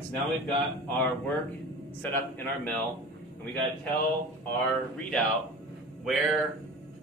So now we've got our work set up in our mill, and we got to tell our readout where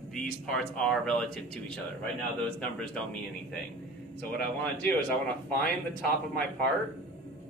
these parts are relative to each other. Right now, those numbers don't mean anything. So what I want to do is I want to find the top of my part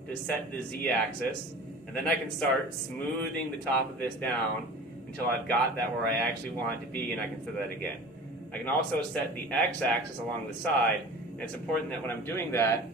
to set the z-axis, and then I can start smoothing the top of this down until I've got that where I actually want it to be, and I can set that again. I can also set the x-axis along the side, and it's important that when I'm doing that,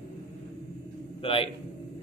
that I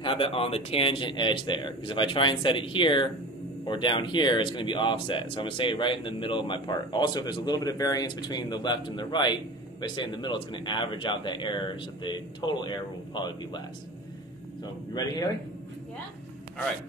have it on the tangent edge there. Because if I try and set it here or down here, it's going to be offset. So I'm going to say it right in the middle of my part. Also, if there's a little bit of variance between the left and the right, if I stay in the middle, it's going to average out that error so the total error will probably be less. So, you ready, Haley? Yeah. All right.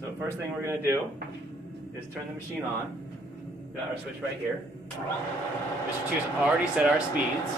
So first thing we're going to do is turn the machine on. Got our switch right here. Mr. Chu's already set our speeds.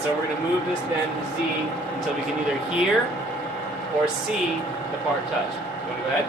So we're going to move this then to Z until we can either hear or see the part touch. You want to go ahead?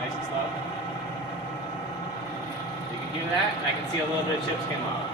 Nice and slow. You can hear that, and I can see a little bit of chips came off.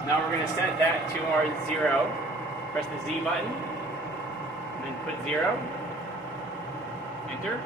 So now we're going to set that to our zero. Press the Z button, and then put zero. Enter.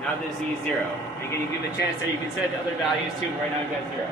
Now the Z is zero. Again, you give a chance there. You can set other values too. Right now you've got zero.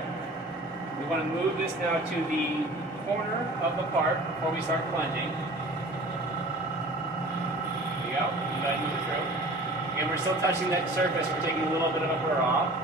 We want to move this now to the corner of the part before we start plunging. There you go. You gotta move it through. Again, we're still touching that surface. We're taking a little bit of a burr off.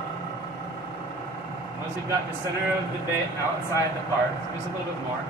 Once we've got the center of the bit outside the part, just a little bit more.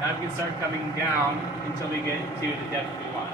Now we can start coming down until we get to the depth we want.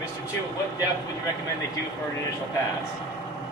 Mr. Chu, what depth would you recommend they do for an initial pass?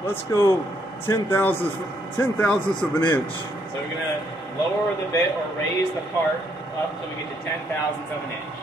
Let's go 10 thousandths, 10 thousandths of an inch. So we're going to lower the bit or raise the part up until we get to 10 thousandths of an inch.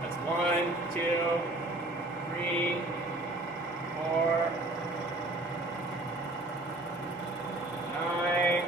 That's one, two, three, four, nine.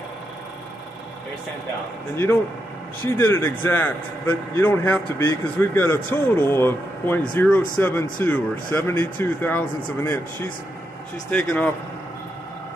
There's 10 thousandths. And you don't, she did it exact, but you don't have to be because we've got a total of 0.072 or 72 thousandths of an inch. She's, she's taken off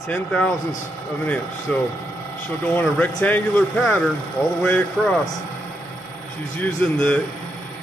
10 thousandths of an inch. So she'll go on a rectangular pattern all the way across. She's using the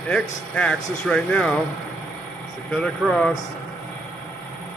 X axis right now to cut across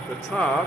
the top.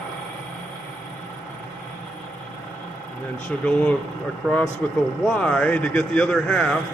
And then she'll go across with a Y to get the other half.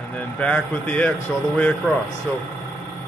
And then back with the X all the way across. So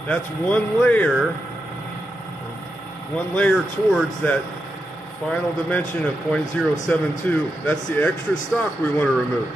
that's one layer, one layer towards that final dimension of 0.072. That's the extra stock we want to remove.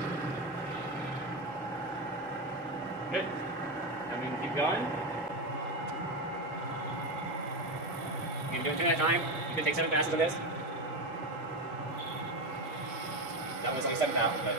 And we can keep going. You can do it two at a time. You can take seven passes of this. That was only seven now, but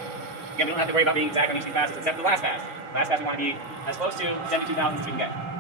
again, we don't have to worry about being exact on each of these passes except the last pass. Last pass we want to be as close to 72,000 as we can get.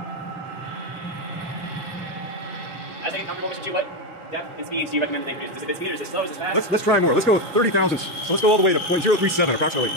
As I get comfortable, Mr. Chu, what depth and speeds do you recommend they produce? Is it speed or is it slow? Is it fast? Let's, let's try more. Let's go 30 thousandths. So let's go all the way to 0.037 approximately.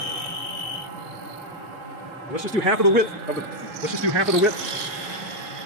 Let's just do half of the width of the. Let's just do half of the width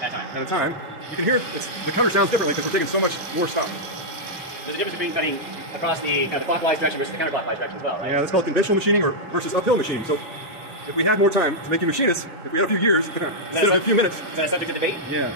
At a time. at a time. You can hear it's, the cutter sounds differently because we're taking so much more stock. There's a difference between cutting across the uh, kind of clockwise direction versus the counterclockwise direction as well, right? Yeah, that's called conventional machining or versus uphill machining. So if we had more time to make you machinists, if we had a few years instead of a few minutes, Is that a subject of debate? yeah,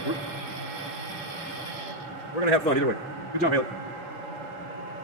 we're, we're gonna have fun either way. Good job, Haley.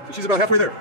So she's about halfway there.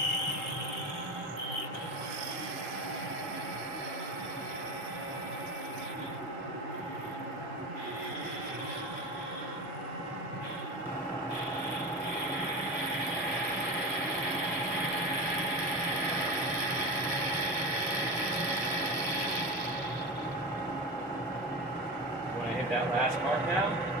That last mark now?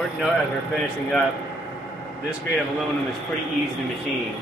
Important note as we're finishing up, this grade of aluminum is pretty easy to machine.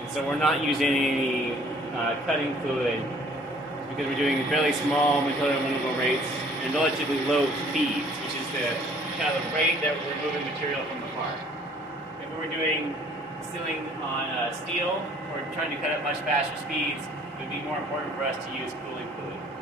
And so we're not using any uh, cutting fluid because we're doing fairly small material removal rates and relatively low speeds, which is the kind of the rate that we're removing material from the part. If we were doing sealing on uh, steel or trying to cut at much faster speeds, it would be more important for us to use cooling fluid.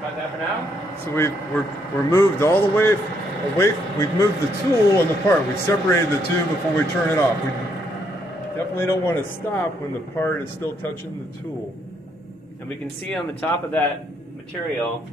Got that for now. So we've we're, we're moved all the way away. We've moved the tool and the part. We've separated the two before we turn it off. We definitely don't want to stop when the part is still touching the tool. And we can see on the top of that material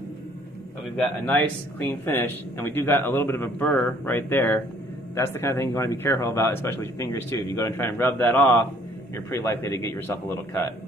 that we've got a nice clean finish, and we do got a little bit of a burr right there. That's the kind of thing you want to be careful about, especially with your fingers too. If you go and try and rub that off, you're pretty likely to get yourself a little cut.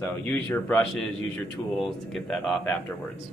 So use your brushes, use your tools to get that off afterwards.